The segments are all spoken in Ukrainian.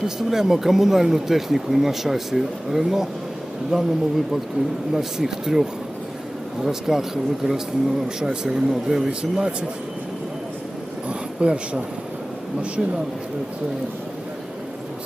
Представляємо комунальну техніку на шасі Рено. В даному випадку на всіх трьох зразках використано шасі Рено D18. Перша машина це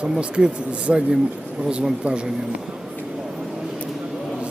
самоскид з заднім розвантаженням.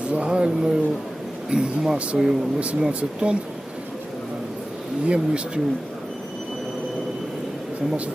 Загальною масою 18 тонн, ємністю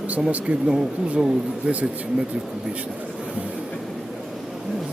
самоскидного кузову 10 метрів кубічних.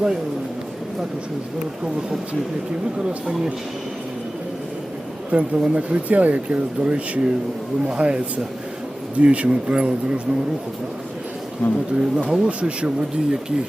Ну, Також із додаткових опцій, які використані, темпове накриття, яке, до речі, вимагається діючими правилами дорожнього руху. От, і наголошую, що водій, який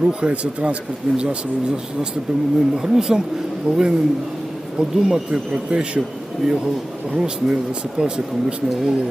рухається транспортним засобом з наступним грузом, повинен подумати про те, щоб його груз не засипався комусь на голову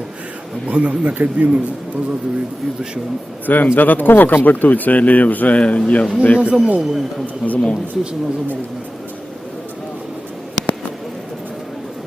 або на, на кабіну позаду від їдущого. Це додатково комплектується чи вже є в Ну, на деяких? замовлення. На замовлення. Комплектується на замовлення.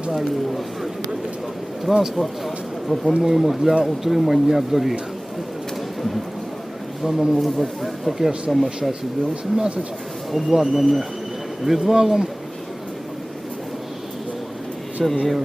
Далі транспорт пропонуємо для утримання доріг. В даному випадку таке ж саме шасі D18, обладнане відвалом. Це вже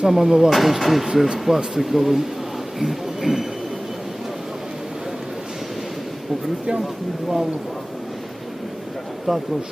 сама нова конструкція з пластиковим покриттям відвалу. Також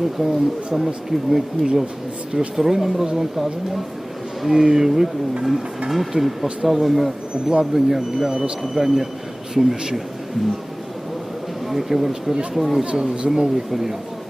виконаний самоскидний кузов з трьохстороннім розвантаженням і внутрі поставлене обладнання для розкидання суміші, яке використовується в зимовий період.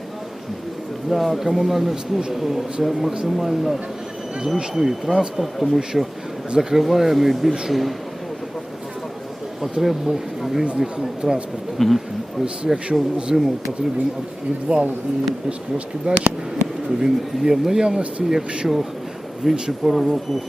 Для комунальних служб це максимально зручний транспорт, тому що закриває найбільшу потребу в різних транспортах. Тобто, якщо зиму потрібен відвал і розкидач, то він є в наявності. Якщо в інші пору року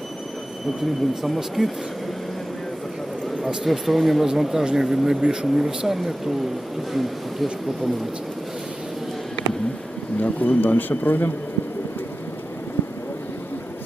потрібен самоскид, а з трьохстороннім розвантаженням він найбільш універсальний, то тут він теж пропонується. Дякую, далі пройдемо.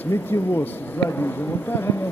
Сміттєвоз з заднім завантаженням,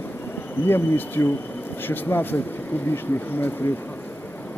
ємністю 16 кубічних метрів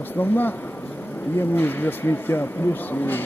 основна, ємність для сміття плюс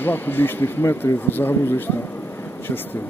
2 кубічних метрів загрузочна частина.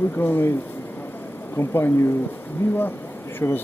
Виконаний компанією Віва, що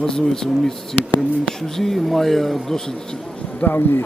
базується в місті Кремінь-Чузі, має досить давній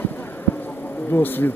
досвід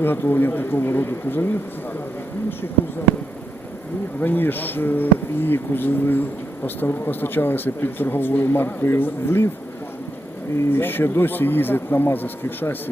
виготовлення такого роду кузовів. Інші кузови. Раніше е, її кузови постачалися під торговою маркою Влів і ще досі їздять на мазовських шасі.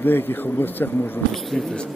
В деяких областях можна зустрітися.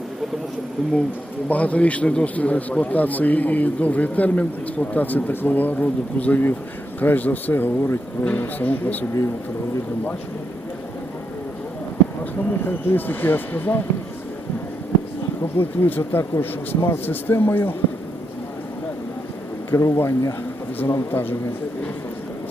Тому багаторічний досвід експлуатації і довгий термін експлуатації такого роду кузовів краще за все говорить про саму по собі торговельну марку. Основні характеристики я сказав. Комплектується також смарт-системою керування завантаженням.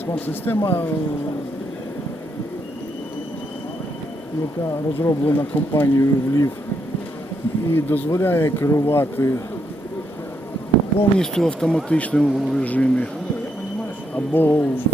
Смарт-система, яка розроблена компанією Влів і дозволяє керувати повністю в автоматичному режимі або в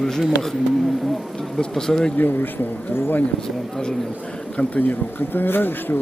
в режимах безпосереднього ручного керування завантаженням контейнерів. Контейнери, що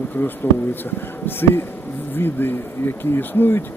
використовуються, всі види, які існують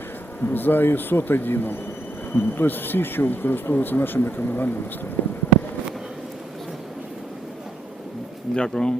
за ISO 1. Тобто всі, що використовуються нашими комунальними службами. Дякую.